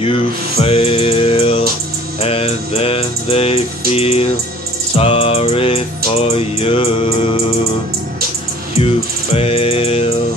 You fail, and then they feel sorry for you. You fail,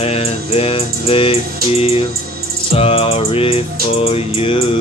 and then they feel sorry for you.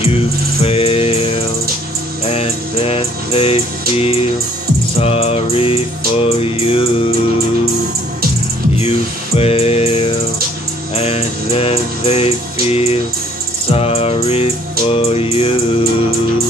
You fail, and then they feel sorry for you. You fail, then they feel sorry for you.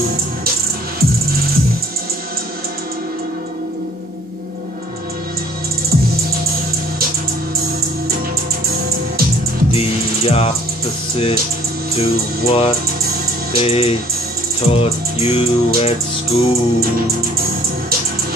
The opposite to what they taught you at school.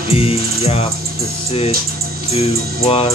The opposite to what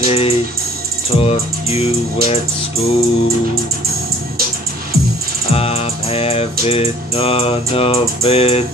they taught you at school. I'm having none of it.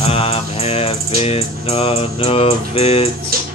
I'm having none of it.